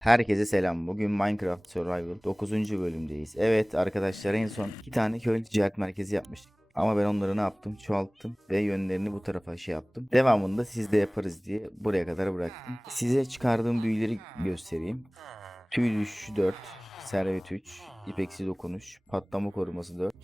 Herkese selam. Bugün Minecraft Survival 9. bölümdeyiz. Evet arkadaşlar en son iki tane köylü ticaret merkezi yapmıştık. Ama ben onları ne yaptım? Çoğalttım ve yönlerini bu tarafa şey yaptım. Devamında siz de yaparız diye buraya kadar bıraktım. Size çıkardığım büyüleri göstereyim. Tüy düşüşü 4, servet 3, ipeksi dokunuş, patlama koruması 4,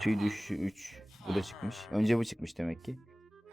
tüy düşüşü 3. Bu da çıkmış. Önce bu çıkmış demek ki.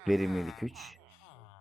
Verimlilik 3,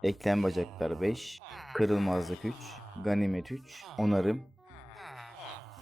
Eklem bacaklar 5. Kırılmazlık 3. Ganimet 3. Onarım.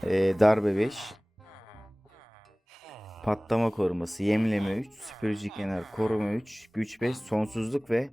Ee, darbe 5. Patlama koruması. Yemleme 3. Süpürücü kenar koruma 3. Güç 5. Sonsuzluk ve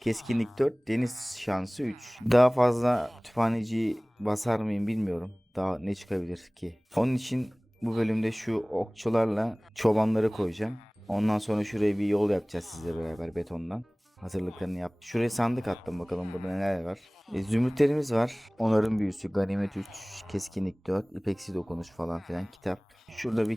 keskinlik 4. Deniz şansı 3. Daha fazla kütüphaneci basar mıyım bilmiyorum. Daha ne çıkabilir ki? Onun için bu bölümde şu okçularla çobanları koyacağım. Ondan sonra şuraya bir yol yapacağız sizle beraber betondan hazırlıklarını yap. Şuraya sandık attım bakalım burada neler var. E, zümrütlerimiz var. Onarım büyüsü, ganimet 3, keskinlik 4, ipeksi dokunuş falan filan kitap. Şurada bir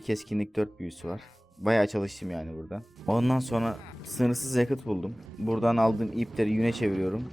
keskinlik 4 büyüsü var. Bayağı çalıştım yani burada. Ondan sonra sınırsız yakıt buldum. Buradan aldığım ipleri yüne çeviriyorum.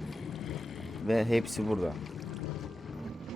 Ve hepsi burada.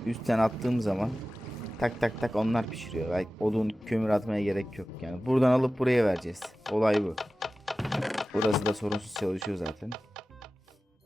Üstten attığım zaman tak tak tak onlar pişiriyor. Belki odun, kömür atmaya gerek yok. Yani buradan alıp buraya vereceğiz. Olay bu. Burası da sorunsuz çalışıyor zaten.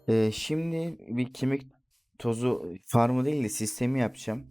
Ee, şimdi bir kemik tozu farmı değil de sistemi yapacağım.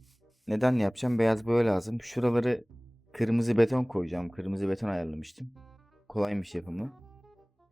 Neden yapacağım? Beyaz boya lazım. Şuraları kırmızı beton koyacağım. Kırmızı beton ayarlamıştım. Kolaymış yapımı.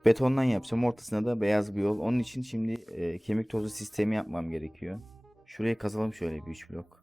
Betondan yapacağım. Ortasına da beyaz bir yol. Onun için şimdi e, kemik tozu sistemi yapmam gerekiyor. Şurayı kazalım şöyle bir 3 blok.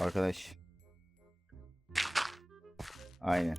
Arkadaş. Aynen.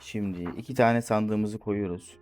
Şimdi iki tane sandığımızı koyuyoruz.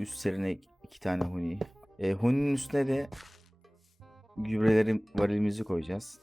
Üstlerine iki tane huni. E, huninin üstüne de gübreleri varilimizi koyacağız.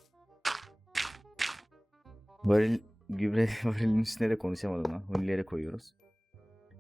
Varil gübre varilin üstüne de konuşamadım lan. Hunileri koyuyoruz.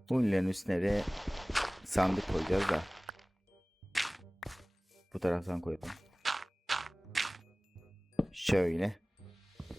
Hunilerin üstüne de sandık koyacağız da. Bu taraftan koyalım. Şöyle.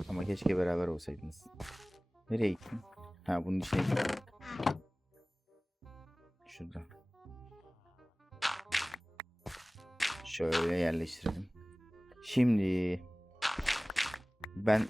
Ama keşke beraber olsaydınız. Nereye gittin? Ha bunun içine gittim. Şurada. Şöyle yerleştirelim. Şimdi ben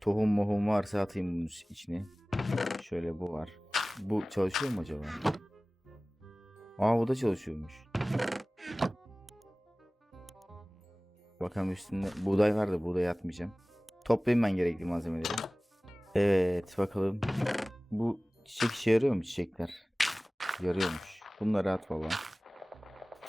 tohum mohum varsa atayım bunun içine. Şöyle bu var. Bu çalışıyor mu acaba? Aa bu da çalışıyormuş. Bakalım üstünde buğday var da buğday atmayacağım. Toplayayım ben gerekli malzemeleri. Evet bakalım. Bu çiçek işe yarıyor mu çiçekler? Yarıyormuş. Bunları at baba.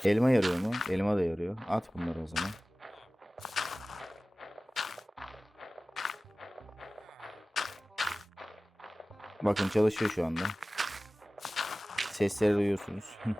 Elma yarıyor mu? Elma da yarıyor. At bunları o zaman. Bakın çalışıyor şu anda. Sesleri duyuyorsunuz.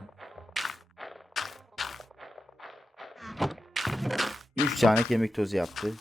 3 tane kemik tozu yaptı.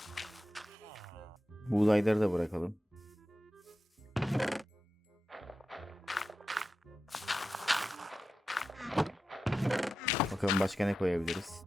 Buğdayları da bırakalım. Bakalım başka ne koyabiliriz.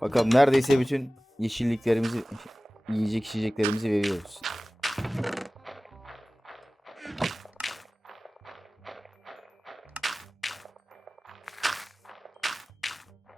Bakalım neredeyse bütün yeşilliklerimizi, yiyecek içeceklerimizi veriyoruz.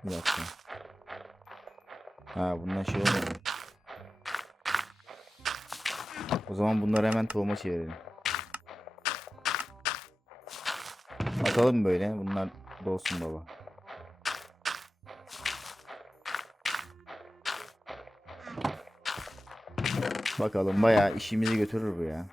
Bir dakika. Ha bundan şey olmadı. O zaman bunları hemen tohuma çevirelim. Atalım böyle. Bunlar dolsun baba. Bakalım bayağı işimizi götürür bu ya.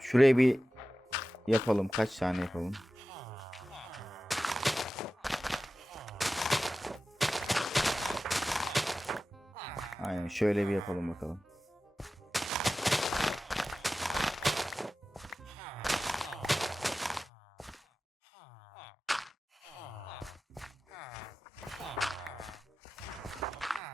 Şuraya bir yapalım. Kaç tane yapalım? Aynen şöyle bir yapalım bakalım.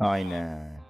Aynen.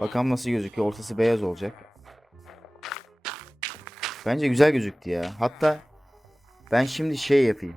Bakalım nasıl gözüküyor. Ortası beyaz olacak. Bence güzel gözüktü ya. Hatta Ben şimdi şey yapayım.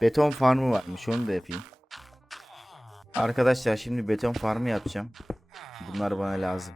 Beton farmı varmış onu da yapayım. Arkadaşlar şimdi beton farmı yapacağım. Bunlar bana lazım.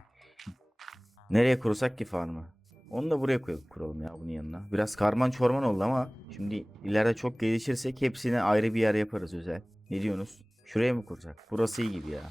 Nereye kursak ki farmı? Onu da buraya koyalım, kuralım ya bunun yanına. Biraz karman çorman oldu ama şimdi ileride çok gelişirsek hepsine ayrı bir yer yaparız özel. Ne diyorsunuz? Şuraya mı kursak? Burası iyi gibi ya.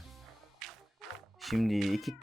Şimdi iki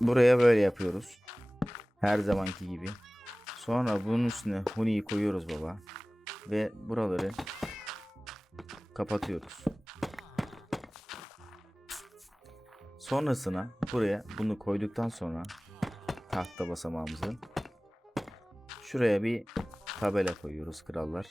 Buraya böyle yapıyoruz. Her zamanki gibi. Sonra bunun üstüne huniyi koyuyoruz baba. Ve buraları kapatıyoruz. Sonrasına buraya bunu koyduktan sonra tahta basamağımızı şuraya bir tabela koyuyoruz krallar.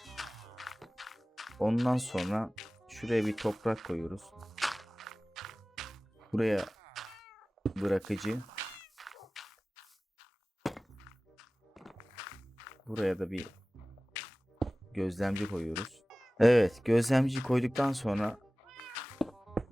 Ondan sonra şuraya bir toprak koyuyoruz. Buraya bırakıcı. Buraya da bir gözlemci koyuyoruz. Evet, gözlemci koyduktan sonra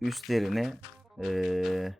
üstlerine eee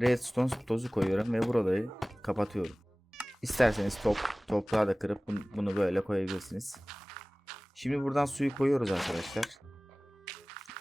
redstone tozu koyuyorum ve buraları kapatıyorum. İsterseniz top toprağı da kırıp bunu, böyle koyabilirsiniz. Şimdi buradan suyu koyuyoruz arkadaşlar.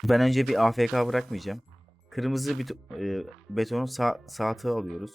Ben önce bir AFK bırakmayacağım. Kırmızı bir e, betonu sağ sağ alıyoruz.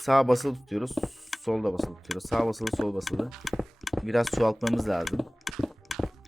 Sağ basılı tutuyoruz. Solda basılı tutuyoruz. Sağ basılı sol basılı. Biraz çoğaltmamız lazım.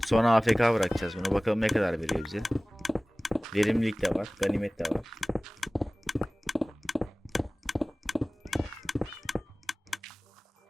Sonra AFK bırakacağız bunu. Bakalım ne kadar veriyor bize. Verimlilik de var. Ganimet de var.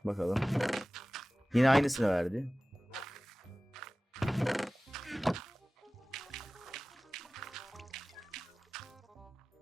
Bakalım. Yine aynısını verdi.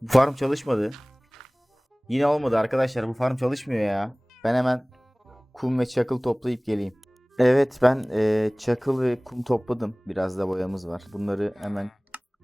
Bu farm çalışmadı. Yine olmadı arkadaşlar. Bu farm çalışmıyor ya. Ben hemen kum ve çakıl toplayıp geleyim. Evet ben eee, çakıl ve kum topladım. Biraz da boyamız var. Bunları hemen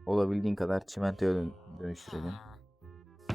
olabildiğin kadar çimentoya dön- dönüştürelim.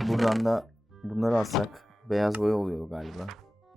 Buradan da bunları alsak beyaz boya oluyor galiba.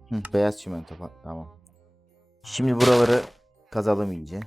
Hı, beyaz çimento tamam. Şimdi buraları kazalım iyice.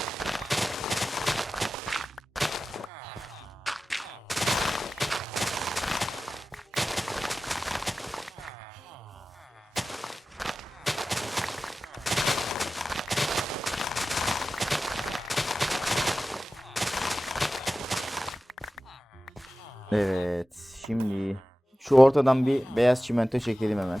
Şimdi şu ortadan bir beyaz çimento çekelim hemen.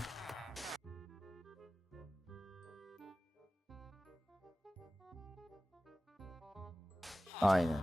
Aynen.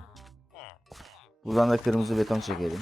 Buradan da kırmızı beton çekelim.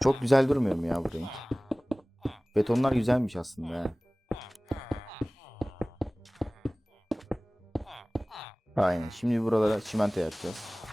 Çok güzel durmuyor mu ya bu renk? Betonlar güzelmiş aslında ha. Aynen. Şimdi buralara çimento yapacağız.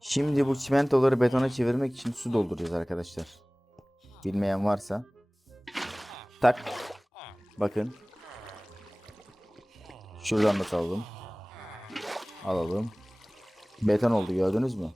Şimdi bu çimentoları betona çevirmek için su dolduracağız arkadaşlar. Bilmeyen varsa. Tak. Bakın. Şuradan da salalım. Alalım. Beton oldu gördünüz mü?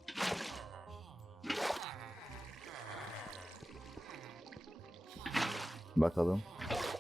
Bakalım.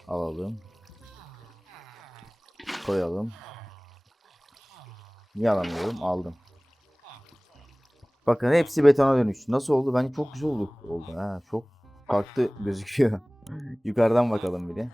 Alalım. Koyalım. Niye alamıyorum? Aldım. Bakın hepsi betona dönüştü. Nasıl oldu? Bence çok güzel oldu. Oldu ha. Çok farklı gözüküyor. Yukarıdan bakalım bir de.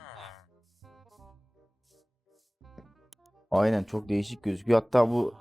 Aynen çok değişik gözüküyor. Hatta bu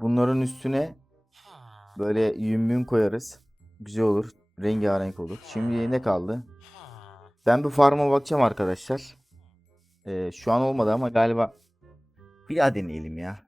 bunların üstüne böyle yün mün koyarız. Güzel olur. Rengarenk olur. Şimdi ne kaldı? Ben bu farma bakacağım arkadaşlar. Ee, şu an olmadı ama galiba bir daha deneyelim ya.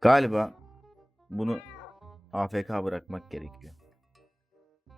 Galiba bunu AFK bırakmak gerekiyor.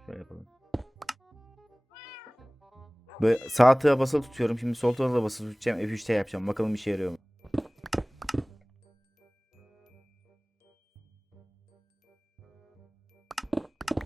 Şöyle yapalım. Böyle sağ tığa basılı tutuyorum. Şimdi sol tığa da basılı tutacağım. F3'te yapacağım. Bakalım işe yarıyor mu?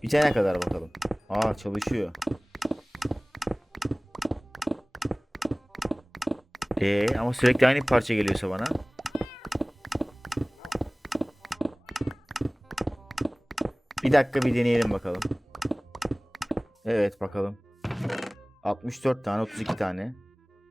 Bitene kadar bakalım. Aa çalışıyor. Ee, ama sürekli aynı parça geliyorsa bana. Dakika bir deneyelim bakalım. Evet bakalım. 64 tane 32 tane.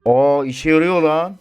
Oo işe yarıyor lan.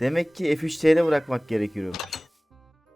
Demek ki F3T'de bırakmak gerekiyor.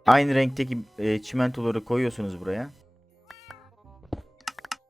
Aynı renkteki e, çimentoları koyuyorsunuz buraya.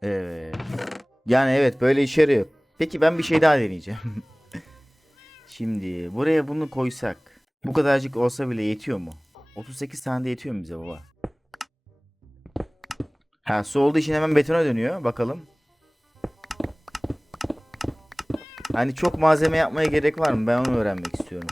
Evet. Yani evet böyle işe yarıyor. Peki ben bir şey daha deneyeceğim. Şimdi buraya bunu koysak. Bu kadarcık olsa bile yetiyor mu? 38 tane de yetiyor mu bize baba? Ha su olduğu için hemen betona dönüyor. Bakalım. Hani çok malzeme yapmaya gerek var mı? Ben onu öğrenmek istiyorum.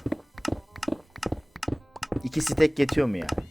İki stek yetiyor mu yani?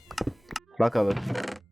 Bakalım.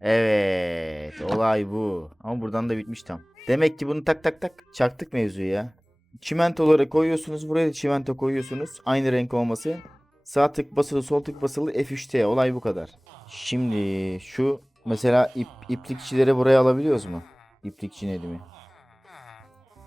Evet. Olay bu. Ama buradan da bitmiş tam. Demek ki bunu tak tak tak çaktık mevzuyu ya. Çimentoları koyuyorsunuz. Buraya da çimento koyuyorsunuz. Aynı renk olması. Sağ tık basılı sol tık basılı F3T. Olay bu kadar. Şimdi şu mesela ip, iplikçileri buraya alabiliyoruz mu? İplikçi neydi mi?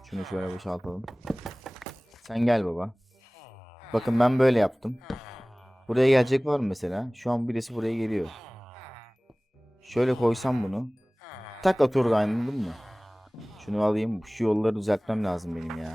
Şunu şöyle boşaltalım. Sen gel baba. Bakın ben böyle yaptım. Buraya gelecek var mı mesela? Şu an birisi buraya geliyor. Şöyle koysam bunu. Tak oturdu anladın mı? Şunu alayım. Şu yolları düzeltmem lazım benim ya.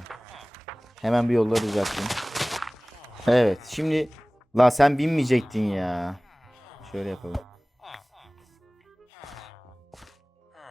Hemen bir yolları düzelttim. Evet şimdi la sen binmeyecektin ya. Şöyle yapalım.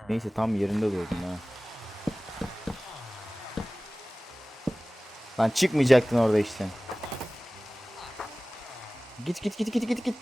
Neyse tam yerinde durdun ha. Lan çıkmayacaktın orada işte. Git git git git git git.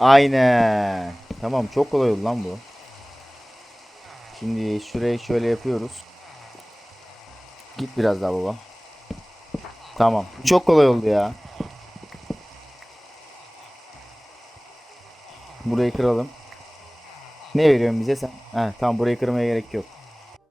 Aynen. Tamam çok kolay oldu lan bu. Şimdi şuraya şöyle yapıyoruz. Git biraz daha baba. Tamam. Çok kolay oldu ya. Burayı kıralım. Ne veriyorsun bize sen? He tamam burayı kırmaya gerek yok.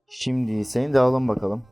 Şimdi seni de alalım bakalım.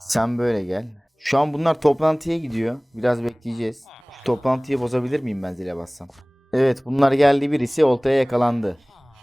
Sen böyle gel. Şu an bunlar toplantıya gidiyor. Biraz bekleyeceğiz. Şu toplantıyı bozabilir miyim ben zile bassam? Evet bunlar geldi birisi oltaya yakalandı.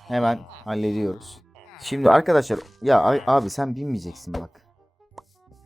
Hemen hallediyoruz. Şimdi arkadaşlar ya abi sen binmeyeceksin bak.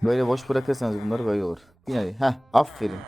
Böyle boş bırakırsanız bunları böyle olur. Bin hadi. Heh aferin.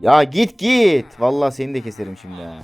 Ya git git. Vallahi seni de keserim şimdi ha.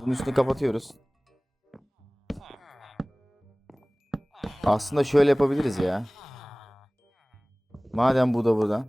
Bunun üstünü kapatıyoruz. Aslında şöyle yapabiliriz ya. Madem bu da burada.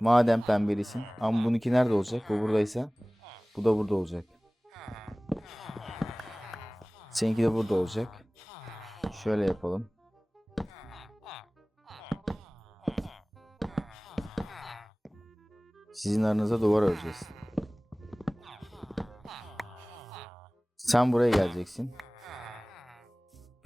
Madem pembelisin. Ama bununki nerede olacak? Bu buradaysa. Bu da burada olacak. Seninki de burada olacak. Şöyle yapalım. Sizin aranıza duvar öreceğiz. Sen buraya geleceksin.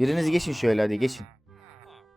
Biriniz geçin şöyle hadi geçin.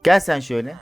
Gel sen şöyle.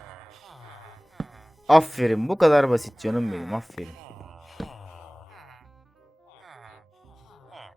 Aferin bu kadar basit canım benim aferin.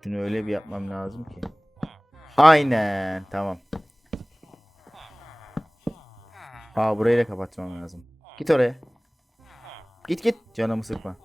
Şunu öyle bir yapmam lazım ki. Aynen tamam. Aa burayı da kapatmam lazım. Git oraya. Git git canımı sıkma.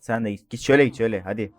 Sen de git. Git şöyle git şöyle hadi.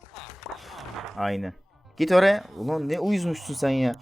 Aynen. Git oraya. Ulan ne uyuzmuşsun sen ya.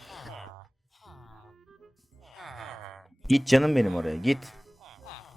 Git canım benim oraya git.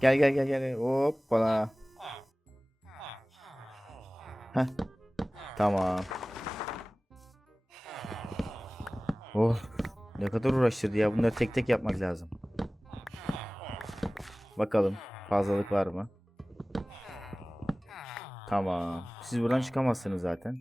Gel gel gel gel. Hoppala. Heh. Tamam. Oh. Ne kadar uğraştırdı ya. Bunları tek tek yapmak lazım. Bakalım. Fazlalık var mı? Tamam. Siz buradan çıkamazsınız zaten.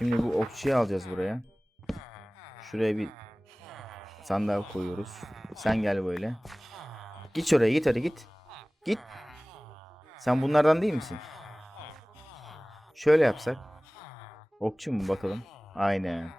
Şimdi bu okçuyu alacağız buraya. Şuraya bir sandal koyuyoruz. Sen gel böyle. Git şuraya git hadi git. Git. Sen bunlardan değil misin? Şöyle yapsak. Okçu mu bakalım? Aynen.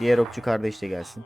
Diğer okçu kardeş de gelsin.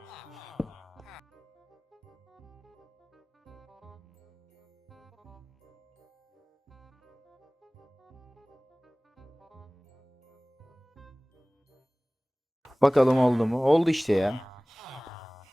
Bakalım oldu mu? Oldu işte ya.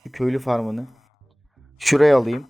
Şu köylü farmını şuraya alayım.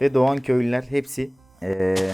Ve doğan köylüler hepsi eee,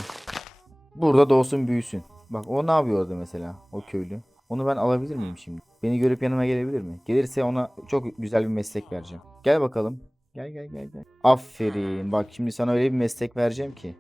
burada doğsun büyüsün. Bak o ne yapıyor orada mesela o köylü. Onu ben alabilir miyim şimdi? Beni görüp yanıma gelebilir mi? Gelirse ona çok güzel bir meslek vereceğim. Gel bakalım. Gel gel gel gel. Aferin. Bak şimdi sana öyle bir meslek vereceğim ki.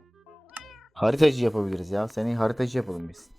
Haritacı yapabiliriz ya. Seni haritacı yapalım biz.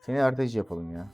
Seni haritacı yapalım ya.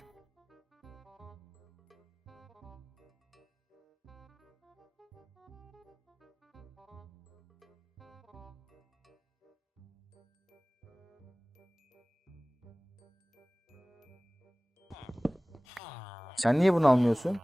Sen niye bunu almıyorsun?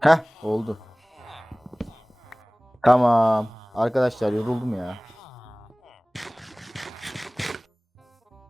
Heh oldu. Tamam. Arkadaşlar yoruldum ya.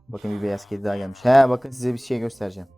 Bakın bir beyaz kedi daha gelmiş. He bakın size bir şey göstereceğim.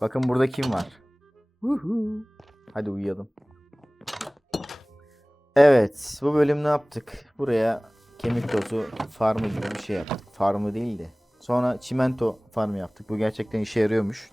Bakın burada kim var? Hadi uyuyalım. Evet bu bölüm ne yaptık? Buraya kemik tozu farmı gibi bir şey yaptık. Farmı değil de. Sonra çimento farmı yaptık. Bu gerçekten işe yarıyormuş.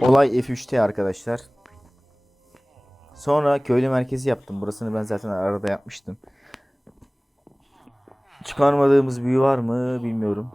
Olay F3'te arkadaşlar. Sonra köylü merkezi yaptım. Burasını ben zaten arada yapmıştım. Çıkarmadığımız büyü var mı bilmiyorum.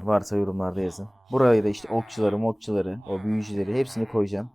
Varsa yorumlarda yazın. Buraya da işte okçuları, mokçuları, o büyücüleri hepsini koyacağım.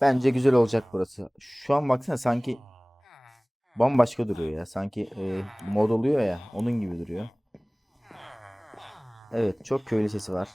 Bence güzel olacak burası. Şu an baksana sanki bambaşka duruyor ya. Sanki e, mod oluyor ya. Onun gibi duruyor. Evet çok köylü sesi var.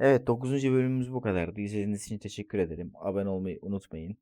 Evet 9. bölümümüz bu kadardı. İzlediğiniz için teşekkür ederim. Abone olmayı unutmayın.